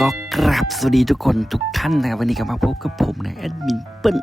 ก็กราบสวัสดีทุกคนทุกท่านนะครับวันนี้ก็มาพบกับผมนะแอดมินเปิ้ล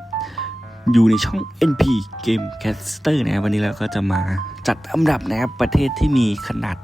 อยู่ในช่อง NP Game Caster นะครับวันนี้เราก็จะมาจัดอันดับนะครับประเทศที่มีขนาด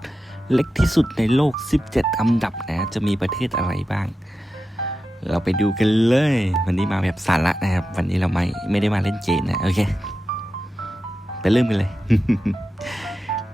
เล็กที่สุดในโลก 17 อันดับนะจะมีประเทศอะไรบ้าง เราไปดูกันเลย วันนี้มาแบบสาระนะครับ วันนี้เราไม่ไม่ได้มาเล่นเกมนะโอเคไปเริ่มกันเลย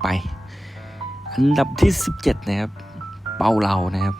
ไป อันดับที่ 17 นะครับ เปาเรานะครับ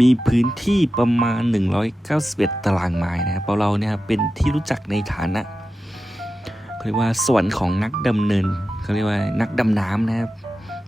มีพื้นที่ประมาณ 191 ตารางไม้นะครับเปาเราเนี่ยครับเป็นที่รู้จักในฐานะเขาเรียกว่าสวรรค์ของนักดำเนินเขาเรียกว่านักดำน้ำนะครับ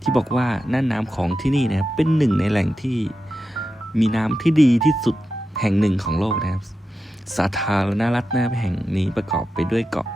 ที่บอกว่าน้านน้ำของที่นี่นะเป็นหนึ่งในแหล่งที่มีน้ำที่ดีที่สุดแห่งหนึ่งของโลกนะครับ สาธารณรัฐนะครับแห่งนี้ประกอบไปด้วยเกาะ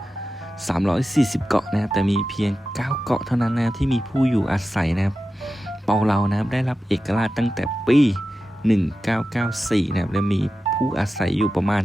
340 เกาะนะครับแต่มีเพียง 9 เกาะเท่านั้นนะครับที่มีผู้อยู่อาศัยนะครับเปาเรานะครับได้รับเอกราชตั้งแต่ปี 1994 นะครับและมีผู้อาศัยอยู่ประมาณ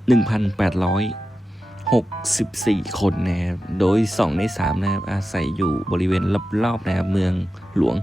21,864 คนนะครับ โดย 2 ใน 3 นะครับ อาศัยอยู่บริเวณรอบๆนะครับเมืองหลวง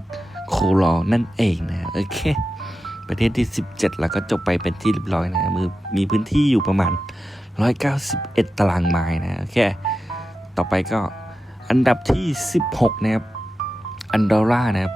โคลอนั่นเองนะโอเค ประเทศที่ 17 แล้วก็จบไปเป็นที่เรียบร้อยนะมือมีพื้นที่อยู่ประมาณ 191 ตารางไม้นะโอเค ต่อไปก็อันดับที่ 16 นะครับ อันดอร่านะครับ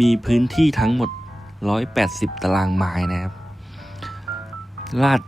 มีพื้นที่ทั้งหมด 180 ตารางไม้นะครับ ราช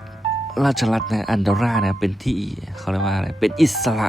ราชรัฐนะอันดอร่านะเป็นที่เขาเรียกว่าอะไร เป็นอิสระ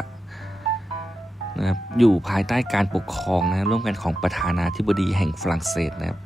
นะครับอยู่ภายใต้การปกครองนะร่วมกันของประธานาธิบดีแห่งฝรั่งเศสนะครับ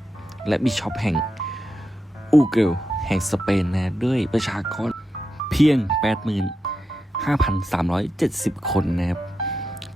และบิชอปแห่งอูเกลแห่งสเปนนะด้วยประชากรเพียง 85,370 คนนะครับ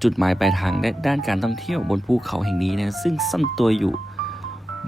จุดหมายปลายทางและด้านการท่องเที่ยวบนภูเขาแห่งนี้นะซึ่งซ่อนตัวอยู่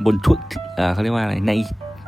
บนทุกเอ่อเขาเรียกว่าอะไร ใน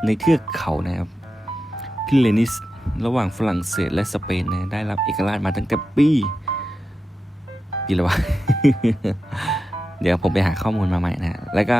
ในเทือกเขานะครับพิเรนิส ระหว่างฝรั่งเศสและสเปนนะได้รับเอกราชมาตั้งแต่ปี ปีละวะ เดี๋ยวผมไปหาข้อมูลมาใหม่นะแล้วก็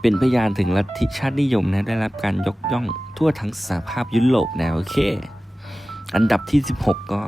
เป็นพยานถึงลัทธิชาตินิยมนะ ได้รับการยกย่องทั่วทั้งสหภาพยุโรปนะโอเค อันดับที่ 16 ก็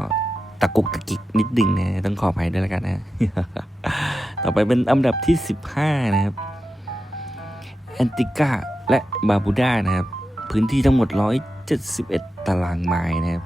ตะกุกตะกิกนิดดึงนะ ต้องขออภัยด้วยแล้วกันนะ ต่อไปเป็นอันดับที่ 15 นะครับ แอนติกาและบาบูด้านะครับพื้นที่ทั้งหมด 171 ตารางไม้นะครับ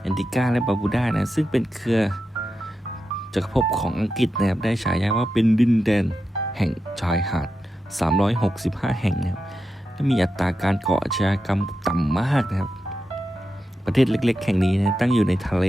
แอนติกาและบาบูด้านะซึ่งเป็นเครือจักรภพของอังกฤษนะครับได้ฉายาว่าเป็นดินแดนแห่งชายหาด 365 แห่งนะครับและมีอัตราการก่ออาชญากรรมต่ำมากนะครับ ประเทศเล็กๆ แห่งนี้นะตั้งอยู่ในทะเล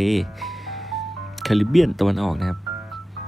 แคริบเบียนตะวันออกนะครับ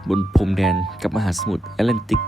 บนพรมแดนกับมหาสมุทรแอตแลนติก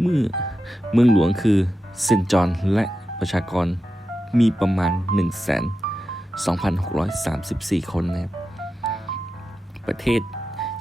เมื่อเมืองหลวงคือ เซนจอนและประชากรมีประมาณ1 2 6 3 4 คนนะครับ ประเทศ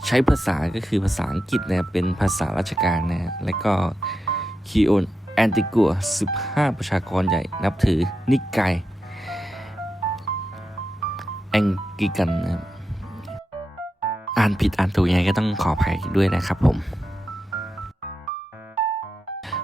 ใช้ภาษาก็คือภาษาอังกฤษนะเป็นภาษาราชการนะฮะและก็คีโอนแอนติกัว 15 ประชากรใหญ่นับถือนิกายแองกิกันนะครับ อ่านผิดอ่านถูกยังไงก็ต้องขออภัยด้วยนะครับผม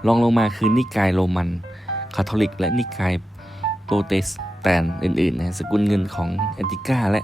รองลงมาคือนิกายโรมันคาทอลิก และนิกายโปรเตสแตนต์อื่นๆนะสกุลเงินของแอนติกาและ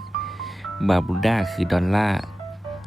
บาบูดาคือดอลลาร์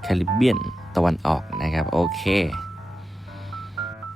แคริบเบียนตะวันออกนะครับโอเค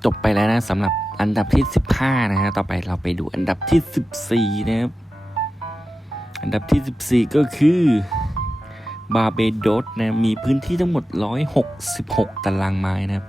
จบไปแล้วนะสำหรับอันดับที่ 15 นะฮะต่อไปเราไปดูอันดับที่ 14 นะครับอันดับที่ 14 ก็คือบาเบโดสนะมีพื้นที่ทั้งหมด 166 ตารางไม้นะครับ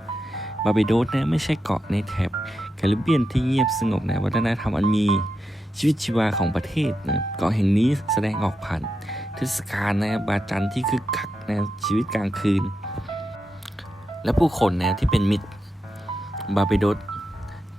บาร์เบโดสนะไม่ใช่เกาะในแถบแคริบเบียนที่เงียบสงบนะวัฒนธรรมอันมีชีวิตชีวาของประเทศนะเกาะแห่งนี้แสดงออกผ่านเทศกาลนะบาจันที่คึกคักนะชีวิตกลางคืน และผู้คนนะที่เป็นมิตรบาร์เบโดส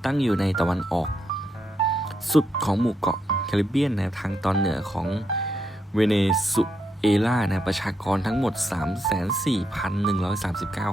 ตั้งอยู่ในตะวันออก สุดของหมู่เกาะแคริบเบียนนะทางตอนเหนือของเวเนซุเอลานะประชากรทั้งหมด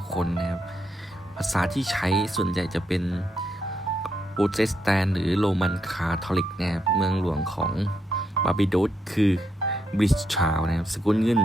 34,139 คนนะครับาษาที่ใช้ส่วนใหญ่จะเป็นโปรเตสแตนหรือโรมันคาทอลิกนะครับเมืองหลวงของบาบิโดสคือบริชชาวนะครับสกุลเงิน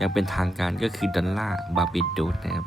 ยังเป็นทางการก็คือดอลลาร์บาบิโดสนะครับ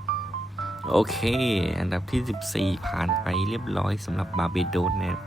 โอเค อันดับที่ 14 ผ่านไปเรียบร้อยสำหรับบาบิโดสนะครับ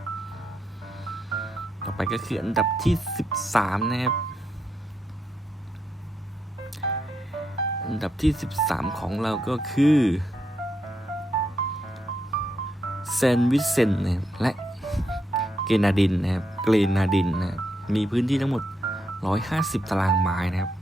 ต่อไปก็คืออันดับที่ 13 นะครับ อันดับที่ 13 ของเราก็คือ ซนวิเซนนะครับและเกนาดินนะครับเกรนาดินนะครับมีพื้นที่ทั้งหมด 150 ตารางไม้นะครับ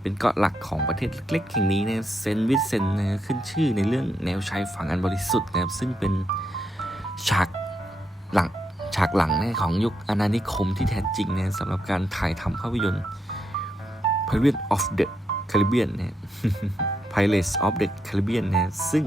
เป็นเกาะหลักของประเทศเล็กๆแห่งนี้นะเซนวิสเซนนะขึ้นชื่อในเรื่องแนวชายฝั่งอันบริสุทธิ์นะครับ ซึ่งเป็นฉากหลังฉากหลังนะของยุคอาณานิคมที่แท้จริงนะสำหรับการถ่ายทำภาพยนตร์ Pirates of the Caribbean นะ Pirates of the Caribbean นะซึ่ง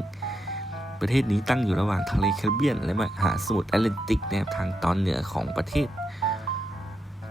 ประเทศนี้ตั้งอยู่ระหว่างทะเลแคริบเบียน และมหาสมุทรแอตแลนติกนะครับทางตอนเหนือของประเทศ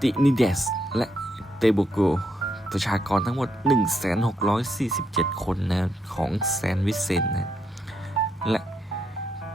ตินิเดส และเตโบโก ประชากรทั้งหมด 1,647 คนนะของแซนวิสเซนนะและ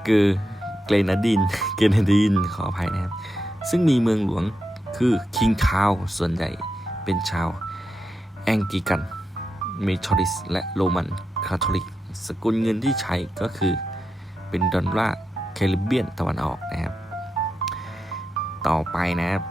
เกอร์เกรนาดิน เกรนาดิน ขออภัยนะครับ ซึ่งมีเมืองหลวงคือคิงทาวส่วนใหญ่เป็นชาว แองกิกัน เมทอดิส และโรมันคาทอลิก สกุลเงินที่ใช้ก็คือ เป็นดอลลาร์แคริบเบียนตะวันออกนะครับ ต่อไปนะครับ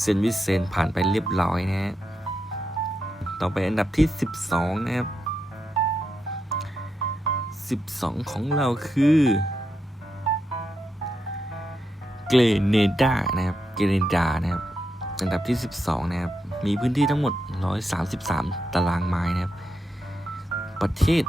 เซนวิสเซนผ่านไปเรียบร้อยนะฮะต่อไปอันดับที่ 12 นะครับ 12 ของเราคือเกรเนดานะครับเกรเนดานะครับอันดับที่ 12 นะครับ มีพื้นที่ทั้งหมด 133 ตารางไม้นะครับ ประเทศ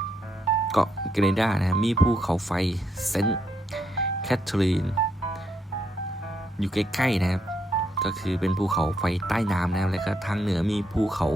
เกเรดานะครับมีภูเขาไฟเซนต์แคทเธอรีน อยู่ใกล้ๆนะครับ ก็คือเป็นภูเขาไฟใต้น้ำนะครับ แล้วก็ทางเหนือมีภูเขา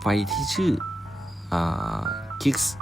ไฟที่ชื่อคิกส์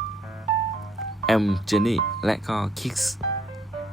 แอมเจนี่และก็คิกส์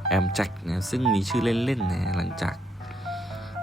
แอมแจ็คนะซึ่งมีชื่อเล่นๆนะหลังจาก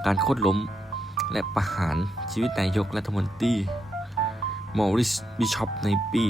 การโค่นล้มและประหารชีวิตนายกรัฐมนตรี มอริสบิชอปในปี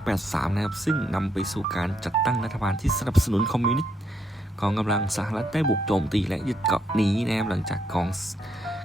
1983 นะครับ ซึ่งนำไปสู่การจัดตั้งรัฐบาลที่สนับสนุนคอมมิวนิสต์กองกำลังสหรัฐได้บุกโจมตีและยึดเกาะนี้นะครับหลังจากกอง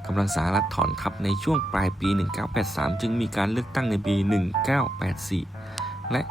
กำลังสหรัฐถอนทัพในช่วงปลายปี 1983 จึงมีการเลือกตั้งในปี 1984 และ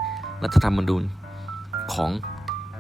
รัฐธรรมนูญของ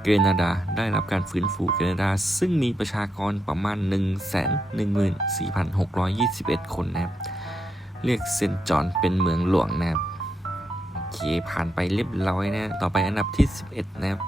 เกรนาดาได้รับการฟื้นฟูเกรนาดา ซึ่งมีประชากรประมาณ 114,621 คนนะครับ เรียกเซนจอนเป็นเมืองหลวงนะครับโอเคผ่านไปเรียบร้อยนะ ต่อไปอันดับที่ 11 นะครับ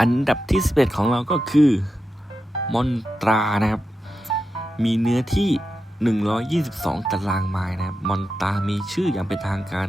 อันดับที่ 11 ของเราก็คือมอนตรานะครับ มีเนื้อที่ 122 ตารางไมล์นะครับ มอนตรามีชื่ออย่างเป็นทางการ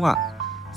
ว่า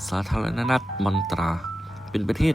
สาธารณรัฐมอนตรา เป็นประเทศ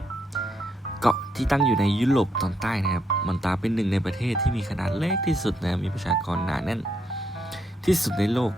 เกาะที่ตั้งอยู่ในยุโรปตอนใต้นะครับมอนตาเป็นหนึ่งในประเทศที่มีขนาดเล็กที่สุดนะมีประชากรหนาแน่น ที่สุดในโลก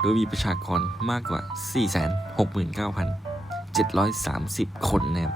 โดยมีประชากรมากกว่า 469,730 คนนะครับ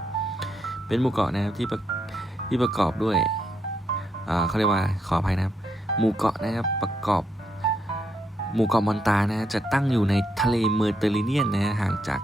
เป็นหมู่เกาะนะครับที่ประที่ประกอบด้วยอ่าเขาเรียกว่าขออภัยนะครับหมู่เกาะนะครับประกอบหมู่เกาะมอนตานะจะตั้งอยู่ในทะเลเมดิเตอร์เรเนียนนะฮะห่างจาก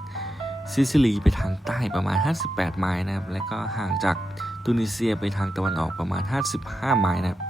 ซิซิลีไปทางใต้ประมาณ 58 ไมล์นะครับ และก็ห่างจากตูนิเซียไปทางตะวันออกประมาณ 55 ไมล์นะครับ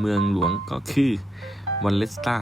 เมืองหลวงก็คือวันเลสตา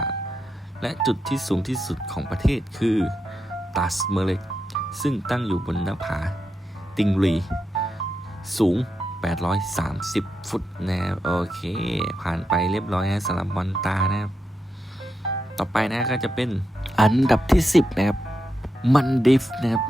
และจุดที่สูงที่สุดของประเทศคือตัสเมเล็ก ซึ่งตั้งอยู่บนหน้าผาติงรี สูง 830 ฟุตนะครับ โอเค ผ่านไปเรียบร้อยนะสำหรับบอลตานะครับ ต่อไปนะก็จะเป็นอันดับที่ 10 นะครับ มันดิฟนะครับ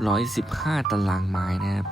115ตารางไม้นะครับ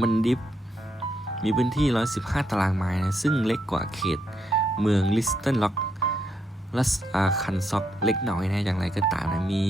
มันดิฟ มีพื้นที่115ตารางไม้นะซึ่งเล็กกว่าเขตเมืองลิสตันล็อกลัสอาคันซอกเล็กน้อยนะอย่างไรก็ตามนะ มี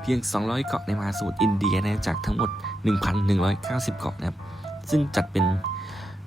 เพียง 200 เกาะในมหาสมุทรอินเดียนะจากทั้งหมด 1,190 เกาะนะครับ ซึ่งจัดเป็น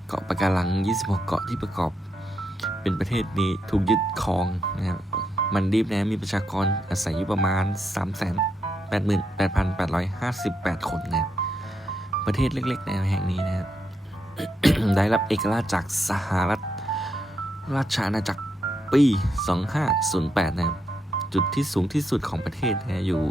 เกาะปะการัง 26 เกาะที่ประกอบ เป็นประเทศนี้ถูกยึดครองนะครับ มันดีฟนะมีประชากรอาศัยอยู่ประมาณ 388,858 คนนะประเทศเล็กๆในแห่งนี้นะครับได้รับเอกราชจากสหรัฐ ราชอาณาจักรปี 2508 นะครับ จุดที่สูงที่สุดของประเทศนะอยู่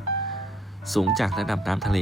สูงจากระดับน้ำทะเล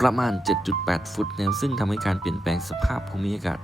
ประมาณ 7.8 ฟุตนะซึ่งทำให้การเปลี่ยนแปลงสภาพภูมิอากาศ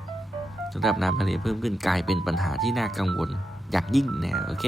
ระดับน้ำทะเลเพิ่มขึ้นกลายเป็นปัญหาที่น่ากังวลอย่างยิ่งนะโอเค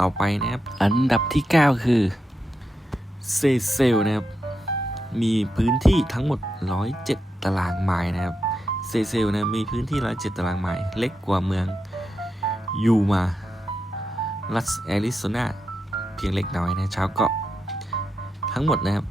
ต่อไปนะครับ อันดับที่ 9 คือเซเซลนะครับ มีพื้นที่ทั้งหมด 107 ตารางไมล์นะครับ เซเซลนะมีพื้นที่ 107 ตารางไมล์เล็กกว่าเมืองยูมา รัฐแอริโซนา เพียงเล็กน้อยนะชาวเกาะทั้งหมดนะครับ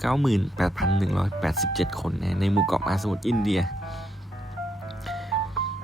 98,187 คนนะในหมู่เกาะมหาสมุทรอินเดีย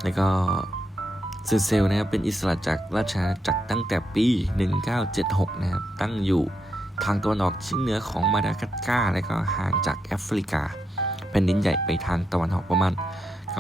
แล้วก็ เซเซลนะครับเป็นอิสระจากราชอาณาจักรตั้งแต่ปี 1976 นะครับ ตั้งอยู่ทางตะวันออกเฉียงเหนือของมาดากัสการ์และก็ห่างจากแอฟริกา แผ่นดินใหญ่ไปทางตะวันออกประมาณ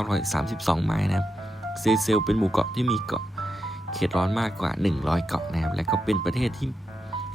932 ไมล์นะครับ เซเซลเป็นหมู่เกาะที่มีเกาะเขตร้อนมากกว่า 100 เกาะนะครับ และก็เป็นประเทศที่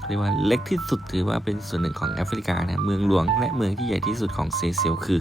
เรียกว่าเล็กที่สุดถือว่าเป็นส่วนหนึ่งของแอฟริกานะเมืองหลวงและเมืองที่ใหญ่ที่สุดของเซเซลคือ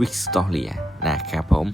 วิกตอเรียนะครับผม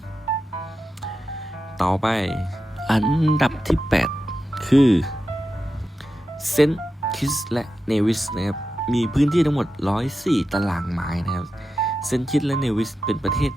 ต่อไป อันดับที่ 8 คือเซนต์คิสและเนวิสนะครับมีพื้นที่ทั้งหมด 104 ตารางไม้นะครับเซนต์คิสและเนวิสเป็นประเทศ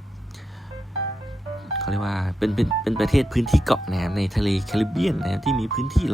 เขาเรียกว่าเป็นเป็นเป็นประเทศพื้นที่เกาะนะครับในทะเลแคริบเบียนนะครับที่มีพื้นที่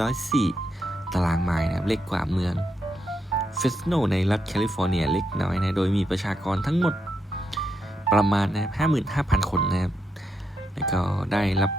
104 ตารางไม้นะครับเล็กกว่าเมืองเฟสโนในรัฐแคลิฟอร์เนียเล็กน้อยนะโดยมีประชากรทั้งหมดประมาณนะครับ55,000 คนนะครับแล้วก็ได้รับ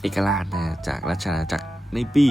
เอกราชนะจากราชอาณาจักรในปี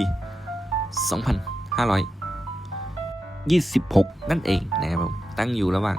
2526 นั่นเองนะครับผมตั้งอยู่ระหว่าง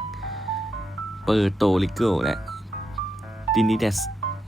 เปอร์โตริโกและตินิเดส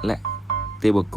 และเตโบโก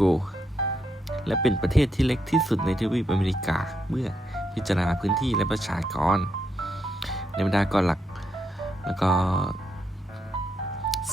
และเป็นประเทศที่เล็กที่สุดในทวีปอเมริกาเมื่อพิจารณาพื้นที่และประชากร ในบรรดาเกาะหลัก แล้วก็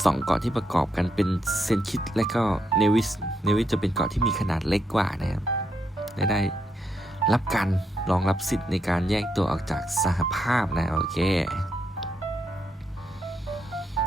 สองเกาะที่ประกอบกันเป็นเซนคิดและก็เนวิส เนวิสจะเป็นเกาะที่มีขนาดเล็กกว่านะครับและได้รับการรองรับสิทธิ์ในการแยกตัวออกจากสหภาพนะโอเค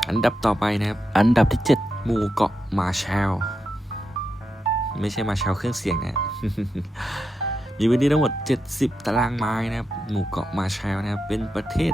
อันดับต่อไปนะครับ อันดับที่ 7 หมู่เกาะมาแชลไม่ใช่มาแชลเครื่องเสียงนะมีพื้นที่ทั้งหมด 70 ตารางไม้นะครับ หมู่เกาะมาแชลนะครับ เป็นประเทศ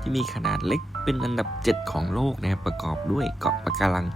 ที่มีขนาดเล็กเป็นอันดับ 7 ของโลกนะครับ ประกอบด้วยเกาะปะการัง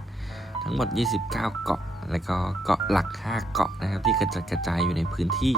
ทั้งหมด 29 เกาะ แล้วก็เกาะหลัก 5 เกาะนะครับ ที่กระจัดกระจายอยู่ในพื้นที่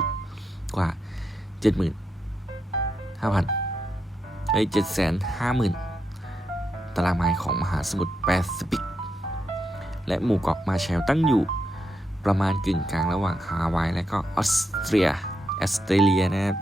กว่า 75,000เอ้ย750,000 ตารางไมล์ของมหาสมุทรแปซิฟิก และหมู่เกาะมาแชลตั้งอยู่ประมาณกึ่งกลางระหว่างฮาวายและก็ออสเตรียออสเตรเลียนะครับ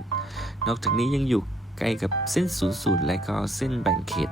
นอกจากนี้ยังอยู่ใกล้กับเส้นศูนย์สูตรและก็เส้นแบ่งเขต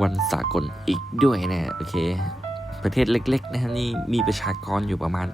วันสากลอีกด้วยนะ โอเค ประเทศเล็กๆนะครับนี่มีประชากรอยู่ประมาณ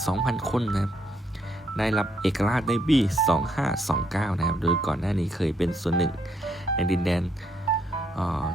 82,000 คนนะครับได้รับเอกราชในปี2529 นะครับ โดยก่อนหน้านี้เคยเป็นส่วนหนึ่ง ในดินแดน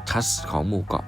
ทัสของหมู่เกาะ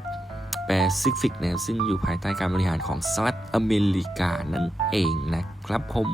แปซิฟิกนะครับซึ่งอยู่ภายใต้การบริหารของสหรัฐอเมริกานั่นเองนะครับผม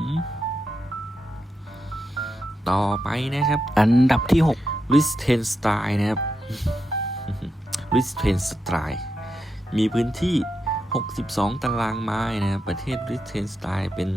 ต่อไปนะครับ อันดับที่6ลิสเทนสไตน์นะครับลิสเทนสไตน์มีพื้นที่ 62 ตารางไม้นะครับประเทศลิเทนสไตน์เป็น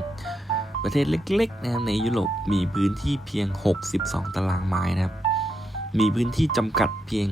ประเทศเล็กๆนะครับในยุโรปมีพื้นที่เพียง 62 ตารางไม้นะครับ มีพื้นที่จำกัดเพียง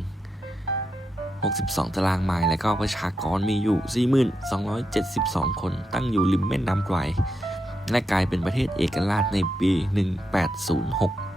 62 ตารางไมล์และก็ประชากรมีอยู่ 4272 คน ตั้งอยู่ริมแม่น้ำไกวและกลายเป็นประเทศเอกราชในปี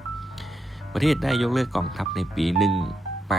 1806 ประเทศได้ยกเลิกกองทัพในปี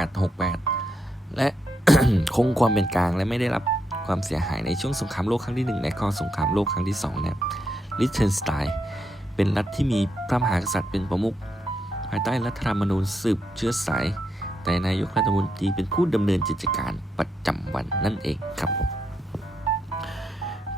1868 และคงความเป็นกลางและไม่ได้รับ ความเสียหายในช่วงสงครามโลกครั้งที่ 1 และก็สงครามโลกครั้งที่2เนี่ยลิเทนสไตน์เป็นรัฐที่มีพระมหากษัตริย์เป็นประมุขภายใต้รัฐธรรมนูญสืบเชื้อสาย แต่นายกรัฐมนตรีเป็นผู้ดำเนินกิจการประจำวันนั่นเองครับผม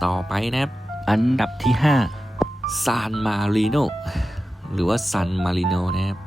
ต่อไปนะครับ อันดับที่5ซานมาริโนหรือว่าซันมาริโนนะครับ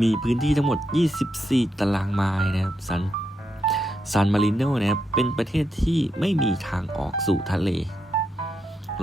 มีพื้นที่ทั้งหมด 24 ตารางไมล์นะครับซัน ซานมาริโนนะครับเป็นประเทศที่ไม่มีทางออกสู่ทะเล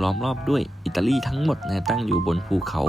ล้อมรอบด้วยอิตาลีทั้งหมดนะตั้งอยู่บนภูเขา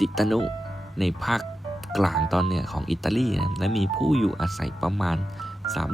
ติตาโนในภาคกลางตอนเหนือของอิตาลีนะและมีผู้อยู่อาศัยประมาณ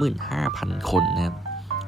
35,000 คนนะครับ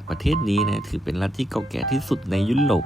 ประเทศนี้นะถือเป็นรัฐที่เก่าแก่ที่สุดในยุโรป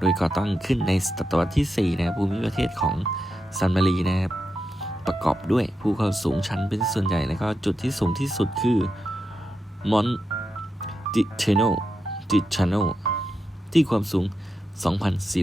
โดยก่อตั้งขึ้นในศตวรรษที่ 4 นะภูมิประเทศของซันมารีนะครับประกอบด้วยภูเขาสูงชันเป็นส่วนใหญ่ แล้วก็จุดที่สูงที่สุดคือ มอนติเทโนติชาโนที่ความสูง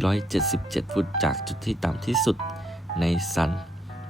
2,477 ฟุตจากจุดที่ต่ำที่สุดในซัน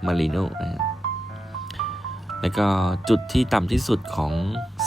มาริโนนะครับแล้วก็จุดที่ต่ำที่สุดของ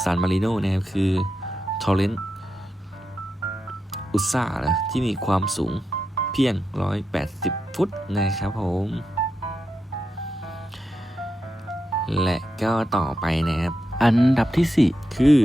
ซานมาริโนนะครับคือทอร์เรนต์อุซานะที่มีความสูงเพียง 180 ฟุตนะครับผม และก็ต่อไปนะครับ อันดับที่ 4 คือ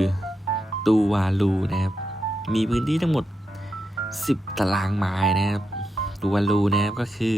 ตูวาลูนะครับ มีพื้นที่ทั้งหมด 10 ตารางไมล์นะครับ ตูวาลูนะครับก็คือ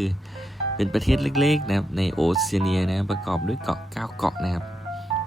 เป็นประเทศเล็กๆนะครับในโอเชียเนียนะครับประกอบด้วยเกาะ 9 เกาะนะครับ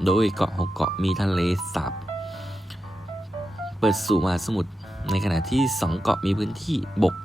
โดยเกาะ6เกาะมีทะเลสาบเปิดสู่มหาสมุทรในขณะที่ 2 เกาะมีพื้นที่บก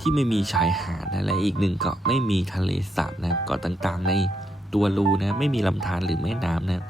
ที่ไม่มีชายหาดนะและอีกหนึ่งเกาะไม่มีทะเลสาบนะครับเกาะต่างๆ ในตัวรูนะไม่มีลำธารหรือแม่น้ำนะครับ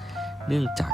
เนื่องจาก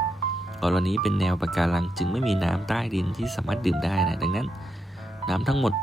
เกาะนี้เป็นแนวปะการังจึงไม่มีน้ำใต้ดินที่สามารถดื่มได้นะดังนั้น น้ำทั้งหมด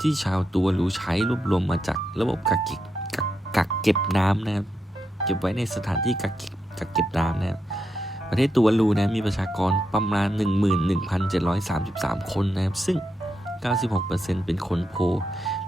ที่ชาวตัวรูใช้รวบรวมมาจากระบบกักเก็บกักกักเก็บน้ำนะครับเก็บไว้ในสถานที่กักเก็บกักเก็บน้ำนะครับประเทศตัวรูนะมีประชากรประมาณ 11,733 คนนะครับซึ่ง 96%เป็นคนโพ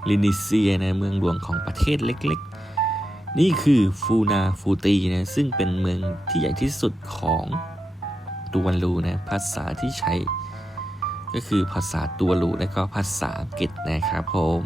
ลินีเซียนะเมืองหลวงของประเทศเล็ก นี่คือฟูนาฟูตีนะซึ่งเป็นเมืองที่ใหญ่ที่สุดของตัวรูนะภาษาที่ใช้ ก็คือภาษาตัวรูและก็ภาษาอังกฤษนะครับผม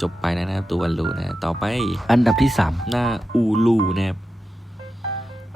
จบไปแล้วนะครับตัวรูนะต่อไปอันดับที่3หน้าอูลูนะครับ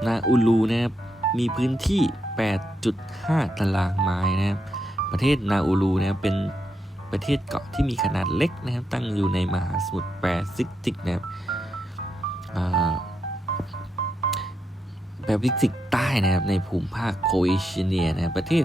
หน้าอูลูนะครับมีพื้นที่ 8.5 ตารางไม้นะครับประเทศนาอูรูนะครับเป็น ประเทศเกาะที่มีขนาดเล็กนะครับ ตั้งอยู่ในมหาสมุทรแปซิฟิกนะครับแปซิฟิกใต้นะครับ ในภูมิภาคโคเอเชียเนียนะครับประเทศ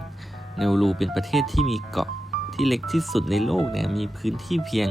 นาอูรูเป็นประเทศที่มีเกาะที่เล็กที่สุดในโลกเนี่ยมีพื้นที่เพียง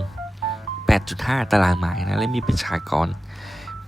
8.5 ตารางไมล์นะและมีประชากร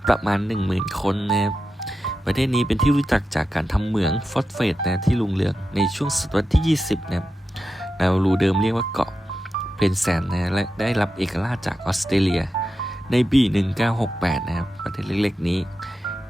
ประมาณ 10,000 คนนะครับประเทศนี้เป็นที่รู้จักจากการทำเหมืองฟอสเฟตนะที่ลุงเรืองในช่วงศตวรรษที่ 20 นะครับนาอูรูเดิมเรียกว่าเกาะ เพนแซนนะและได้รับเอกราชจากออสเตรเลีย ในปี 1968 นะครับ ประเทศเล็กๆ นี้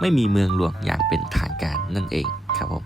ไม่มีเมืองหลวงอย่างเป็นทางการนั่นเองครับผม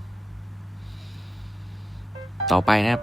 ต่อไปนะครับ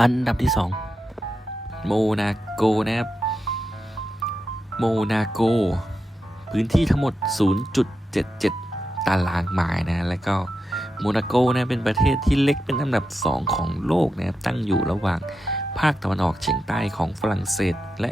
อันดับที่ 2 โมนาโกนะครับ โมนาโก พื้นที่ทั้งหมด 0.77 ตารางไมล์นะ แล้วก็โมนาโกนะเป็นประเทศที่เล็กเป็นอันดับ 2 ของโลกนะครับ ตั้งอยู่ระหว่าง ภาคตะวันออกเฉียงใต้ของฝรั่งเศส และ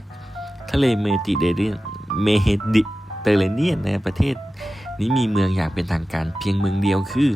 ทะเลเมดิเตอร์เรเนียนเมดิเตอร์เรเนียนนประเทศ นี้มีเมืองอย่างเป็นทางการเพียงเมืองเดียวคือ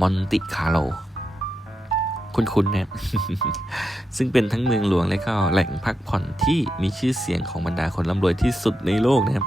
มอนติคาร์โลคุ้นๆนะซึ่งเป็นทั้งเมืองหลวงและก็แหล่งพักผ่อนที่มีชื่อเสียงของบรรดาคนร่ำรวยที่สุดในโลกนะครับ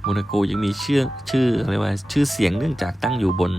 โมนาโกยังมีชื่อชื่ออะไรว่าชื่อเสียงเนื่องจากตั้งอยู่บน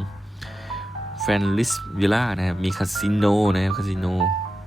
แฟนลิสวิลล่านะครับมีคาสิโนนะครับคาสิโน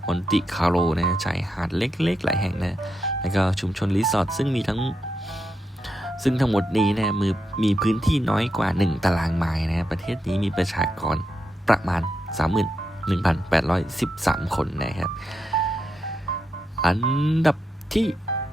มอนติคาร์โลนะชายหาดเล็กๆ หลายแห่งนะแล้วก็ชุมชนรีสอร์ทซึ่งมีทั้ง ซึ่งทั้งหมดนี้นะมือมีพื้นที่น้อยกว่า 1 ตารางไมล์นะประเทศนี้มีประชากรประมาณ 31,813 คนนะครับ อันดับที่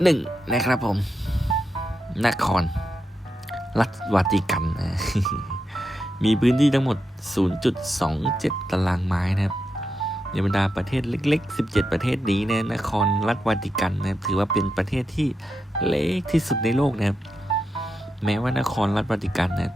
1นะครับผม นคร รัฐวาติกันนะมีพื้นที่ทั้งหมด 0.27 ตารางไม้นะครับ ในบรรดาประเทศเล็ก ๆ 17 ประเทศนี้นะนครรัฐวาติกันนะครับถือว่าเป็นประเทศที่เล็กที่สุดในโลกนะครับแม้ว่านครรัฐวาติกันนะ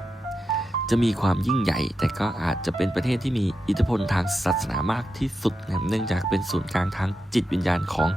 จะมีความยิ่งใหญ่ แต่ก็อาจจะเป็นประเทศที่มีอิทธิพลทางศาสนามากที่สุดนะเนื่องจากเป็นศูนย์กลางทางจิตวิญญาณของ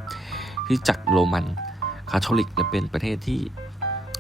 คริจักรโรมันคาทอลิกและเป็นประเทศที่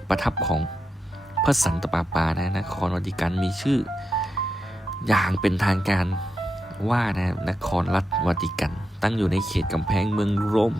ประทับของพระสันตะปาปานะนครวาติกันมีชื่อ อย่างเป็นทางการ ว่านะนครรัฐวาติกัน ตั้งอยู่ในเขตกำแพงเมืองโรม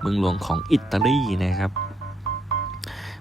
เมืองหลวงของอิตาลีนะครับ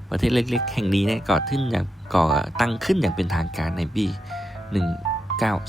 ประเทศเล็กๆ แห่งนี้นี่ยก่อขึ้นอย่างก่อตั้งขึ้นอย่างเป็นทางการในปี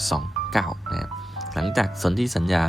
1929 นะครับหลังจากสนธิสัญญา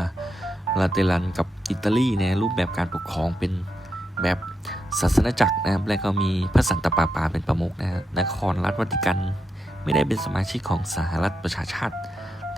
ลาเตลันกับอิตาลีในรูปแบบการปกครองเป็นแบบศาสนาจักรนะครับและก็มีพระสันตะปาปาเป็นประมุขนะนครรัฐวาติกัน ไม่ได้เป็นสมาชิกของสหรัฐประชาชาติ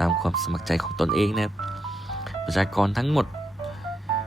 ตามความสมัครใจของตนเองนะครับ ประชากรทั้งหมด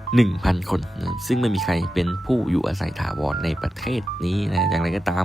1,000 คนนะซึ่งไม่มีใครเป็นผู้อยู่อาศัยถาวรในประเทศนี้นะอย่างไรก็ตาม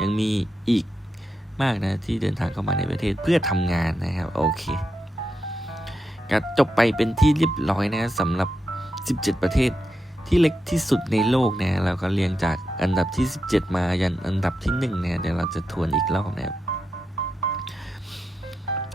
ยังมีอีกมากนะที่เดินทางเข้ามาในประเทศเพื่อทำงานนะครับโอเคก็จบไปเป็นที่เรียบร้อยนะสำหรับ 17 ประเทศที่เล็กที่สุดในโลกนะเราก็เรียงจากอันดับที่ 17 มายันอันดับที่1เนี่ยเดี๋ยวเราจะทวนอีกรอบนะครับ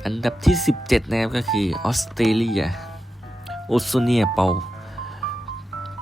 อันดับที่ 17 นะครับก็คือออสเตรเลียโอสโซเนียเปา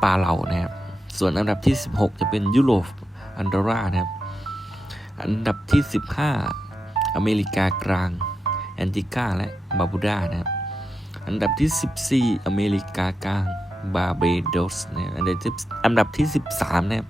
ปาเลานะครับ ส่วนอันดับที่ 16 จะเป็นยุโรปอันดอร่านะครับ อันดับที่ 15 อเมริกากลางแอนติก้าและบาบูดานะครับ อันดับที่ 14 อเมริกากลางบาเบโดสนะครับอันดับที่อันดับที่ 13 นะครับ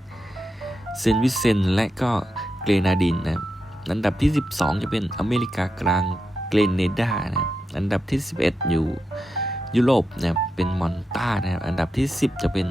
เซนต์วิเซนและก็เกรนาดินนะครับ อันดับที่ 12 จะเป็นอเมริกากลาง เกรเนดานะครับอันดับที่ 11 อยู่ยุโรปนะครับเป็นมอนตานะครับอันดับที่ 10 จะเป็น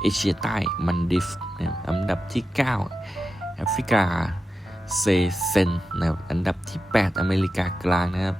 เอเชียใต้มันดิฟนะครับอันดับที่ 9 แอฟริกาเซเซนนะครับอันดับที่ 8 อเมริกากลางนะครับ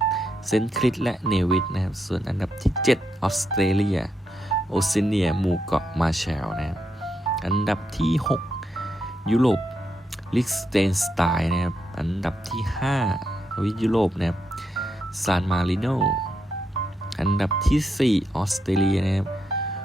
เซนคริสและเนวิดนะครับส่วนอันดับที่ 7 ออสเตรเลียโอเซเนียหมู่เกาะมาแชลนะครับอันดับที่ 6 ยุโรปลิกสเตนสไตน์นะครับอันดับที่5ทวีปยุโรปนะครับ ซานมาริโน อันดับที่ 4 ออสเตรเลียนะครับ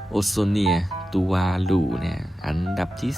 โอโซเนีย ตูวาลูเนี่ยอันดับที่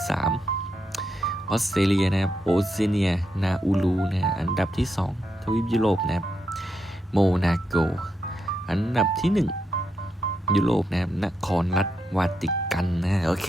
3 ออสเตรเลียนะครับ โอเซเนีย นาอูลูนะอันดับที่ 2 ทวีปยุโรปนะครับ โมนาโก อันดับที่ 1 ยุโรปนะครับ นครรัฐวาติกันนะ โอเค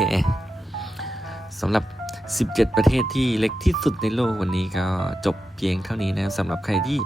สำหรับ 17 ประเทศที่เล็กที่สุดในโลกวันนี้ก็จบเพียงเท่านี้นะครับสำหรับใครที่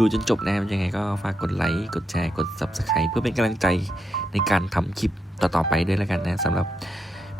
ดูจนจบนะครับยังไงก็ฝากกดไลค์ กดแชร์ กด Subscribe เพื่อเป็นกำลังใจในการทำคลิปต่อ ๆ ไปด้วยแล้วกันนะสำหรับ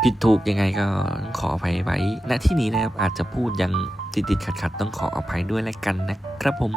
ผิดถูกยังไงก็ต้องขออภัยไว้ ณ ที่นี้นะครับอาจจะพูดยังติดๆขัดๆต้องขออภัยด้วยแล้วกันนะครับผม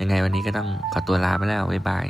ยังไงวันนี้ก็ต้องขอตัวลาไปแล้ว บ๊ายบาย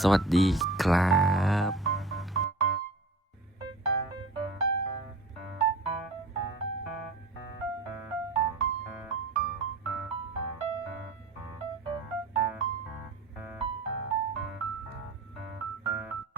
สวัสดีครับ